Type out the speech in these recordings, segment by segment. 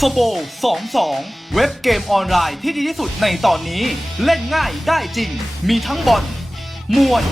สโบ22 เว็บเกมออนไลน์ที่ดีที่สุดในตอนนี้ เล่นง่ายได้จริง มีทั้งบอลมวย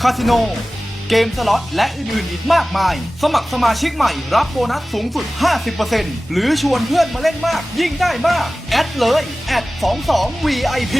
คาสิโน เกมสล็อต และอื่นๆอีกมากมาย สมัครสมาชิกใหม่รับโบนัสสูงสุด 50%หรือชวนเพื่อนมาเล่นมากยิ่งได้มาก แอดเลย แอด22 VIP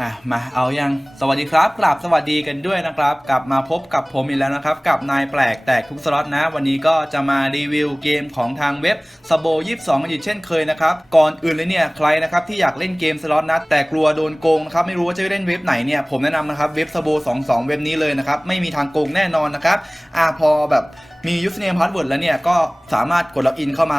อะมาเอายัง สวัสดีครับ กลับสวัสดีกันด้วยนะครับ กลับมาพบกับผมอีกแล้วนะครับ กับนายแปลกแตกทุกสล็อตนะ วันนี้ก็จะมารีวิวเกมของทางเว็บสโบ22กันอีกเช่นเคยนะครับ ก่อนอื่นเลยเนี่ยใครนะครับที่อยากเล่นเกมสล็อตนะแต่กลัวโดนโกงนะครับไม่รู้ว่าจะเล่นเว็บไหนเนี่ยผมแนะนำนะครับเว็บสโบ22เว็บนี้เลยนะครับไม่มีทางโกงแน่นอนนะครับอะพอแบบมี username password แล้วเนี่ยก็สามารถกดล็อกอินเข้ามา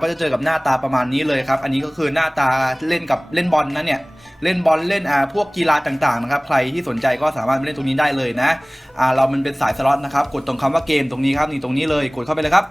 ก็จะเจอกับหน้าตาประมาณนี้เลยครับอันนี้ก็คือหน้าตาเล่นกับเล่นบอลนะเนี่ย เล่นบอลเล่นอ่าพวกกีฬาต่างๆนะครับใครที่สนใจก็สามารถมาเล่นตรงนี้ได้เลยนะอ่าเรามันเป็นสายสล็อตนะครับกดตรงคำว่าเกมตรงนี้ครับนี่ตรงนี้เลยกดเข้าไปเลยครับ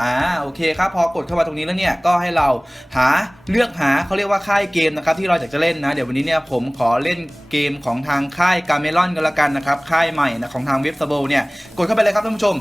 อ่าโอเคครับพอกดเข้ามาตรงนี้แล้วเนี่ยก็ให้เราหาเลือกหาเขาเรียกว่าค่ายเกมนะครับที่เราอยากจะเล่นนะเดี๋ยววันนี้เนี่ยผมขอเล่นเกมของทางค่ายกาเมลอนกันละกันนะครับค่ายใหม่นะของทางเว็บสโบเนี่ยกดเข้าไปเลยครับท่านผู้ชม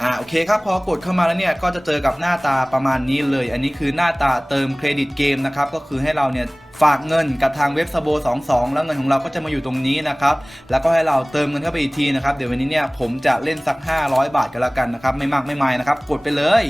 อ่าโอเคครับพอกดเข้ามาแล้วเนี่ยก็จะเจอกับหน้าตาประมาณนี้เลย อันนี้คือหน้าตาเติมเครดิตเกมนะครับก็คือให้เราเนี่ยฝากเงินกับทางเว็บสโบ22 แล้วเงินของเราก็จะมาอยู่ตรงนี้นะครับ แล้วก็ให้เราเติมเงินเข้าไปอีกทีนะครับ เดี๋ยววันนี้เนี่ยผมจะเล่นสัก 500 บาทกันละกันนะครับ ไม่มากไม่มายนะครับ กดไปเลย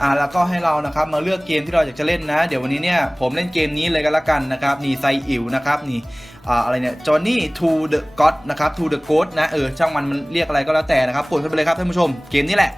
อ่าแล้วก็ให้เรานะครับมาเลือกเกมที่เราอยากจะเล่นนะ เดี๋ยววันนี้เนี่ยผมเล่นเกมนี้เลยกันละกันนะครับนี่ไซอิ๋วนะครับนี่อ่าอะไรเนี่ยจอห์นนี่ทูเดอะก็อดนะครับทูเดอะโกดนะเออช่างมันมันเรียกอะไรก็แล้วแต่นะครับกดเข้าไปเลยครับท่านผู้ชมเกมนี้แหละ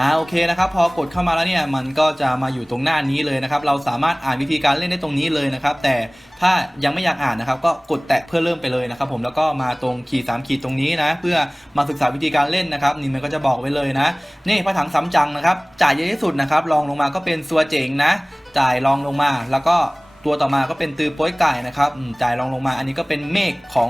อ่าโอเคนะครับพอกดเข้ามาแล้วเนี่ยมันก็จะมาอยู่ตรงหน้านี้เลยนะครับเราสามารถอ่านวิธีการเล่นได้ตรงนี้เลยนะครับแต่ถ้ายังไม่อยากอ่านนะครับก็กดแตะเพื่อเริ่มไปเลยนะครับผมแล้วก็มาตรงขีด3ขีดตรงนี้นะเพื่อมาศึกษาวิธีการเล่นนะครับนี่มันก็จะบอกไว้เลยนะนี่พระถังซ้ำจังนะครับจ่ายเยอะที่สุดนะครับรองลงมาก็เป็นซัวเจ๋งนะ จ่ายรองลงมาแล้วก็ตัวต่อมาก็เป็นตือป้ยไก่นะครับจ่ายรองลงมา อันนี้ก็เป็นเมฆของ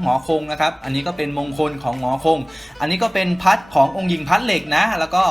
หงอคงนะครับ อันนี้ก็เป็นมงคลของหงอคง อันนี้ก็เป็นพัดขององค์หญิงพัดเหล็กนะ แล้วก็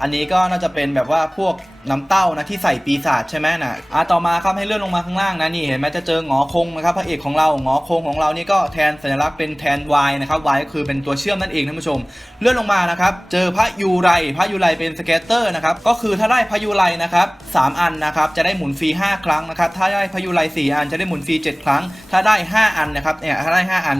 อันนี้ก็น่าจะเป็นแบบว่าพวก น้ำเต้านะที่ใส่ปีศาจใช่ไหมนะอะต่อมาครับให้เลื่อนลงมาข้างล่างนะนี่เห็นไหมจะเจอหงอคงนะครับพระเอกของเราหงอคงของเรานี่ก็แทนสัญลักษณ์เป็นแทน Y นะครับ Y ก็คือเป็นตัวเชื่อมนั่นเองท่านผู้ชม เลื่อนลงมานะครับเจอพระยูไรพระยูไรเป็นสเกตเตอร์นะครับก็คือถ้าได้พระยูไรนะครับสามอันนะครับจะได้หมุนฟรี5ครั้งนะครับถ้าได้พระยูไร4อันจะได้หมุนฟรี7ครั้ง ถ้าได้ 5 อันนะครับเนี่ยถ้าได้ 5 อัน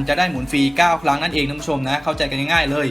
จะได้หมุนฟรี9ครั้งนั่นเองท่านผู้ชมนะเข้าใจกันง่ายๆเลย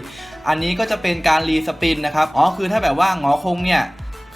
อันนี้ก็จะเป็นการรีสปินนะครับอ๋อคือถ้าแบบว่าหงอคงเนี่ย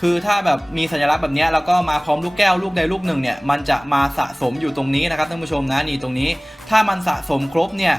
คือถ้าแบบมีสัญลักษณ์แบบนี้แล้วก็มาพร้อมลูกแก้วลูกใดลูกหนึ่งเนี่ยมันจะมาสะสมอยู่ตรงนี้นะครับท่านผู้ชมนะนี่ตรงนี้ ถ้ามันสะสมครบเนี่ย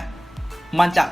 มันจะ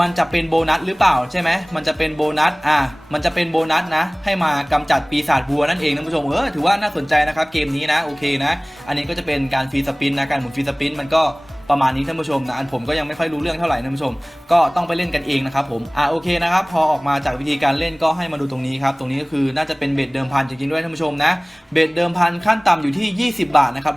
มันจะเป็นโบนัสหรือเปล่าใช่ไหมมันจะเป็นโบนัสอะมันจะเป็นโบนัสนะ ให้มากำจัดปีศาจบัวนั่นเองท่านผู้ชมเออถือว่าน่าสนใจนะครับเกมนี้นะโอเคนะ อันนี้ก็จะเป็นการฟรีสปินนะการหมุนฟรีสปินมันก็ ประมาณนี้ท่านผู้ชมนะอันผมก็ยังไม่ค่อยรู้เรื่องเท่าไหร่ท่านผู้ชม ก็ต้องไปเล่นกันเองนะครับผมอะโอเคนะครับพอออกมาจากวิธีการเล่นก็ให้มาดูตรงนี้ครับตรงนี้ก็คือน่าจะเป็นเบ็ดเดิมพันจริงๆด้วยท่านผู้ชมนะเบ็ดเดิมพันขั้นต่ำอยู่ที่ 20 บาทนะครับ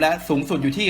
และสูงสุดอยู่ที่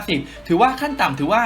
150 ถือว่าขั้นต่ำถือว่า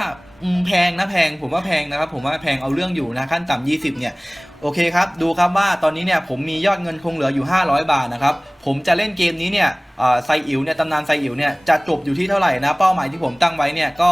แพงนะแพงผมว่าแพงนะครับผมว่าแพงเอาเรื่องอยู่นะขั้นต่ำ20เนี่ยโอเคครับดูครับว่าตอนนี้เนี่ยผมมียอดเงินคงเหลืออยู่ 500 บาทนะครับผมจะเล่นเกมนี้เนี่ยอ่าไซอิ๋วเนี่ยตำนานไซอิ๋วเนี่ยจะจบอยู่ที่เท่าไหร่นะเป้าหมายที่ผมตั้งไว้เนี่ยก็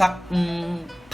สัก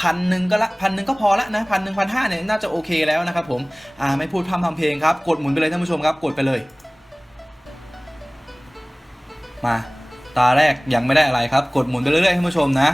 พันหนึ่งก็ละพันหนึ่งก็พอละนะพันหนึ่งพันห้าเนี่ยน่าจะโอเคแล้วนะครับผมอ่าไม่พูดพร่ำทำเพลงครับ กดหมุนไปเลยท่านผู้ชมครับ กดไปเลย มา ตาแรกยังไม่ได้อะไรครับ กดหมุนไปเรื่อยๆท่านผู้ชมนะ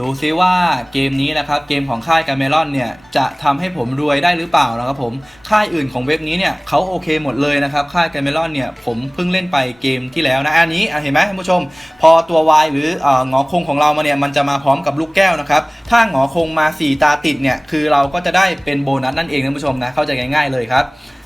ดูซิว่าเกมนี้นะครับเกมของค่ายกาเมลอนเนี่ยจะทำให้ผมรวยได้หรือเปล่านะครับผมค่ายอื่นของเว็บนี้เนี่ยเขาโอเคหมดเลยนะครับค่ายกาเมลอนเนี่ยผมเพิ่งเล่นไปเกมที่แล้วนะอันนี้เห็นไหมท่านผู้ชม พอตัว Y หรือออหงอคงของเรามาเนี่ยมันจะมาพร้อมกับลูกแก้วนะครับถ้าหงอคงมา 4 ตาติดเนี่ยคือเราก็จะได้เป็นโบนัสนั่นเองท่านผู้ชมนะเข้าใจง่ายๆเลยครับ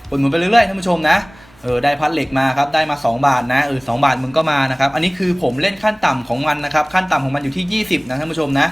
กดหมุนไปเรื่อยๆท่านผู้ชมนะ เออได้พัดเหล็กมาครับได้มา 2 บาทนะเออสบาทมึงก็มานะครับอันนี้คือผมเล่นขั้นต่ำของมันนะครับขั้นต่ำของมันอยู่ที่ 20 นะท่านผู้ชมนะ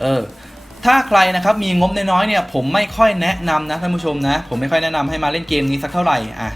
เออถ้าใครนะครับมีงบน้อยๆเนี่ยผมไม่ค่อยแนะนำนะท่านผู้ชมนะ ผมไม่ค่อยแนะนำให้มาเล่นเกมนี้สักเท่าไหร่อะ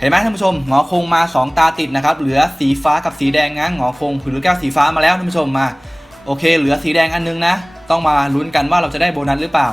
เห็นไหมท่านผู้ชมหงอคงมา 2 ตาติดนะครับเหลือสีฟ้ากับสีแดงนะหงอคงหรือแก้วสีฟ้ามาแล้วท่านผู้ชมมาโอเค เหลือสีแดงอันนึงนะ ต้องมาลุ้นกันว่าเราจะได้โบนัสหรือเปล่า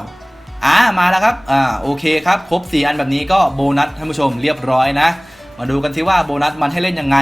อ่ามาแล้วครับอ่าโอเคครับครบ4อันแบบนี้ก็โบนัสท่านผู้ชมเรียบร้อยนะ มาดูกันสิว่าโบนัสมันให้เล่นยังไง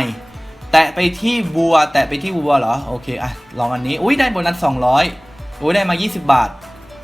แตะไปที่บัว แตะไปที่บัวเหรอ โอเคอะลองอันนี้ อุ้ยได้โบนัส 200อุ้ยได้มา 20 บาท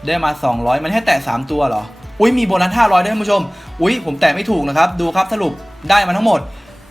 ได้มา 200 มันให้แตะ 3 ตัวเหรอ อุ้ยมีโบนัส 500 ด้วยท่านผู้ชม อุ้ยผมแตะไม่ถูกนะครับ ดูครับสรุปได้มาทั้งหมด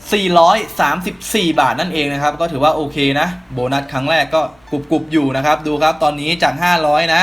434 บาทนั่นเองนะครับ ก็ถือว่าโอเคนะ โบนัสครั้งแรกก็กรุบกรุบๆอยู่นะครับ ดูครับตอนนี้จาก 500 นะ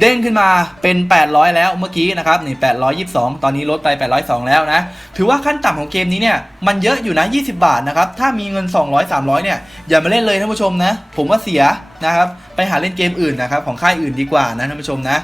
เด้งขึ้นมาเป็น 800 แล้วเมื่อกี้นะครับนี่822 ตอนนี้ลดไป 802 แล้วนะ ถือว่าขั้นต่ำของเกมนี้เนี่ย มันเยอะอยู่นะ 20 บาทนะครับ ถ้ามีเงิน 200 300 เนี่ย อย่ามาเล่นเลยท่านผู้ชมนะ ผมว่าเสียนะครับ ไปหาเล่นเกมอื่นนะครับ ของค่ายอื่นดีกว่านะท่านผู้ชมนะ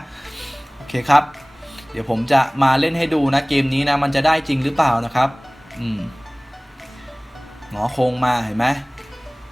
โอเคครับ เดี๋ยวผมจะมาเล่นให้ดูนะเกมนี้นะ มันจะได้จริงหรือเปล่านะครับ อืม งอคงมาเห็นไหม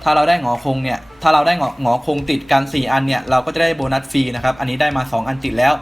ถ้าเราได้งอคงเนี่ย ถ้าเราได้งองอคงติดกัน 4 อันเนี่ย เราก็จะได้โบนัสฟรีนะครับ อันนี้ได้มา 2 อันติดแล้ว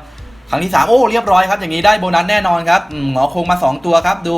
ครั้งที่ 3 โอ้เรียบร้อยครับอย่างนี้ได้โบนัสแน่นอนครับงอคงมา 2 ตัวครับดู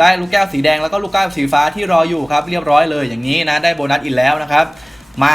ได้ลูกแก้วสีแดงแล้วก็ลูกแก้วสีฟ้าที่รออยู่ครับ เรียบร้อยเลยอย่างนี้นะได้โบนัสอีกแล้วนะครับ มา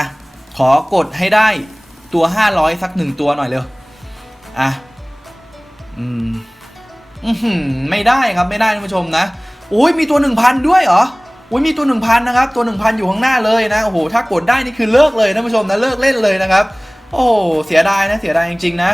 ขอกดให้ได้ตัว 500 สักหนึ่งตัวหน่อยเร็วอะอืมอือหือไม่ได้ครับไม่ได้ท่านผู้ชมนะอุ้ยมีตัวหนึ่งพันด้วยเหรอ อุ้ยมีตัวหนึ่งพันนะครับ ตัวหนึ่งพันอยู่ข้างหน้าเลยนะ โอ้โห ถ้ากดได้นี่คือเลิกเลยท่านผู้ชมนะ เลิกเล่นเลยนะครับ โอ้โห เสียดายนะ เสียดายจริงๆนะ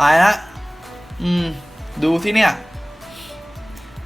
ตายละอืม ดูสิเนี่ย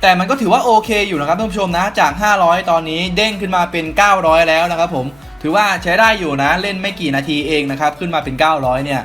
แต่มันก็ถือว่าโอเคอยู่นะครับท่านผู้ชมนะ จาก 500 ตอนนี้เด้งขึ้นมาเป็น 900 แล้วนะครับผม ถือว่าใช้ได้อยู่นะ เล่นไม่กี่นาทีเองนะครับ ขึ้นมาเป็น 900 เนี่ย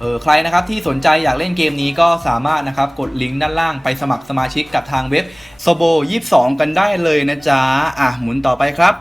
เออใครนะครับที่สนใจอยากเล่นเกมนี้ก็สามารถนะครับกดลิงก์ด้านล่างไปสมัครสมาชิกกับทางเว็บ s o b o 22 กันได้เลยนะจ๊ะ อะหมุนต่อไปครับ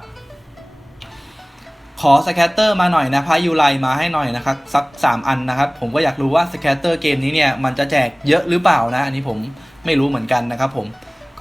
ขอสแคตเตอร์มาหน่อยนะพายุไลมาให้หน่อยนะครับสัก 3 อันนะครับ ผมก็อยากรู้ว่าสแคตเตอร์เกมนี้เนี่ยมันจะแจกเยอะหรือเปล่านะ อันนี้ผมไม่รู้เหมือนกันนะครับผม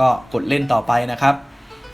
ก็กดเล่นต่อไปนะครับ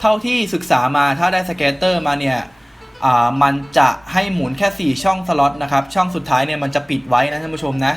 เท่าที่ศึกษามาถ้าได้สแกตเตอร์มาเนี่ย อ่ามันจะให้หมุนแค่ 4 ช่องสล็อตนะครับ ช่องสุดท้ายเนี่ยมันจะปิดไว้นะท่านผู้ชมนะ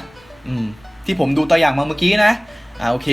อืมที่ผมดูตัวอย่างมาเมื่อกี้นะอ่าโอเค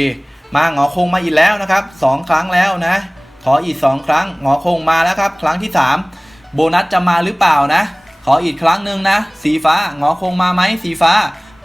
มาหงอคงมาอีกแล้วนะครับ 2 ครั้งแล้วนะ ขออีก 2 ครั้งหงอคงมาแล้วครับ ครั้งที่ 3 โบนัสจะมาหรือเปล่านะ ขออีกครั้งหนึ่งนะ สีฟ้าหงอคงมาไหมสีฟ้า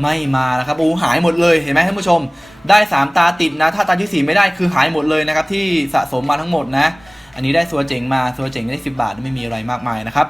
ไม่มานะครับโอ้หายหมดเลยเห็นไหมท่านผู้ชม ได้ 3 ตาติดนะ ถ้าตาที่ 4 ไม่ได้คือหายหมดเลยนะครับที่สะสมมาทั้งหมดนะ อันนี้ได้สัวเจ๋งมาสัวเจ๋งได้10บาทไม่มีอะไรมากมายนะครับ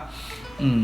อืม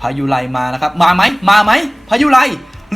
พายุไลมานะครับ มาไหมมาไหมพายุไล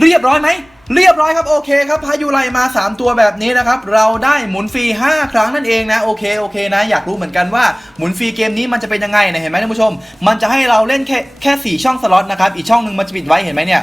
เรียบร้อยไหมเรียบร้อยครับโอเคครับพายุไลมา 3 ตัวแบบนี้นะครับ เราได้หมุนฟรี 5 ครั้งนั่นเองนะโอเคโอเคนะ อยากรู้เหมือนกันว่าหมุนฟรีเกมนี้มันจะเป็นยังไงนะเห็นไหมท่านผู้ชม มันจะให้เราเล่นแค่แค่ 4 ช่องสล็อตนะครับ อีกช่องหนึ่งมันจะปิดไว้เห็นไหมเนี่ย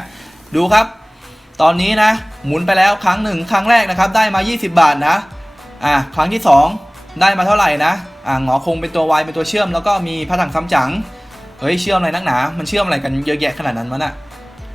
ดูครับ ตอนนี้นะ หมุนไปแล้วครั้งหนึ่งครั้งแรกนะครับ ได้มา 20 บาทนะอะครั้งที่ 2 ได้มาเท่าไหร่นะ หงอคงเป็นตัววายเป็นตัวเชื่อมแล้วก็มีพระถังซ้ำจังเฮ้ยเชื่อมอะไรนักหนา มันเชื่อมอะไรกันเยอะแยะขนาดนั้นวะน่ะ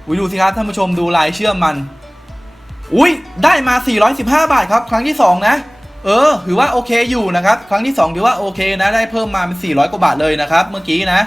อุ้ยดูสิครับท่านผู้ชมดูลายเชื่อมมัน อุ้ยได้มา 415 บาทครับ ครั้งที่ 2 นะ เออถือว่าโอเคอยู่นะครับ ครั้งที่2ถือว่าโอเคนะ ได้เพิ่มมาเป็น 400 กว่าบาทเลยนะครับ เมื่อกี้นะ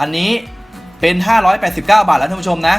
อันนี้เป็น 589 บาทแล้วท่านผู้ชมนะ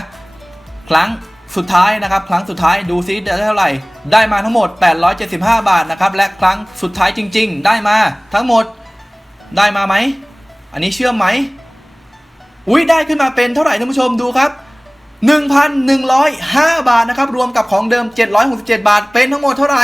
ครั้ง สุดท้ายนะครับ ครั้งสุดท้ายดูซิได้เท่าไหร่ ได้มาทั้งหมด 875 บาทนะครับ และครั้งสุดท้ายจริง ๆ ได้มาทั้งหมดได้มาไหม อันนี้เชื่อมไหม อุ้ยได้ขึ้นมาเป็นเท่าไหร่ท่านผู้ชมดูครับ 1,105 บาทนะครับ รวมกับของเดิม 767 บาท เป็นทั้งหมดเท่าไหร่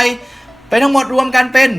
เป็นทั้งหมดรวมกันเป็น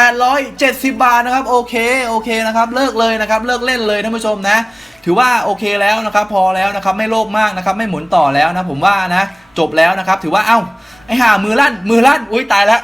1,870 บาทนะครับ โอเค โอเคนะครับ เลิกเลยนะครับ เลิกเล่นเลยท่านผู้ชมนะ ถือว่าโอเคแล้วนะครับ พอแล้วนะครับ ไม่โลภมากนะครับ ไม่หมุนต่อแล้วนะ ผมว่านะ จบแล้วนะครับ ถือว่า เอ้า ไอ้ห่า มือลั่น มือลั่น อุ้ยตายแล้ว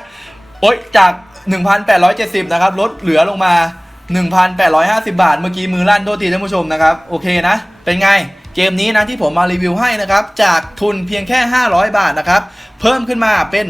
โอ๊ย จาก 1,870 นะครับ ลดเหลือลงมา 1,850 บาท เมื่อกี้มือลั่นโทษทีท่านผู้ชมนะครับ โอเคนะ เป็นไง เกมนี้นะที่ผมมารีวิวให้นะครับ จากทุนเพียงแค่ 500 บาทนะครับ เพิ่มขึ้นมาเป็น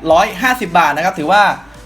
1,850 บาทนะครับ ถือว่า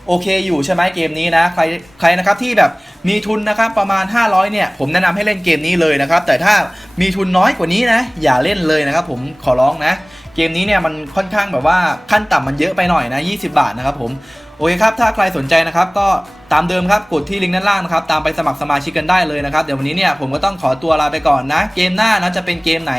โอเคอยู่ใช่ไหมเกมนี้นะ ใครใครนะครับที่แบบมีทุนนะครับประมาณ 500 เนี่ย ผมแนะนำให้เล่นเกมนี้เลยนะครับ แต่ถ้ามีทุนน้อยกว่านี้นะ อย่าเล่นเลยนะครับ ผมขอร้องนะ เกมนี้เนี่ยมันค่อนข้างแบบว่าขั้นต่ำมันเยอะไปหน่อยนะ 20 บาทนะครับผม โอเคครับ ถ้าใครสนใจนะครับก็ตามเดิมครับ กดที่ลิงก์ด้านล่างนะครับ ตามไปสมัครสมาชิกกันได้เลยนะครับ เดี๋ยววันนี้เนี่ยผมก็ต้องขอตัวลาไปก่อนนะ เกมหน้านะจะเป็นเกมไหน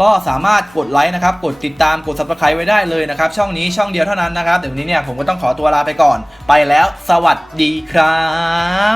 ก็สามารถกดไลค์นะครับ กดติดตาม กดซับสไครต์ไว้ได้เลยนะครับ ช่องนี้ช่องเดียวเท่านั้นนะครับ เดี๋ยววันนี้เนี่ยผมก็ต้องขอตัวลาไปก่อน ไปแล้ว สวัสดีครั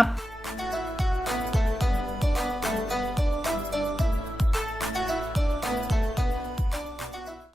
บ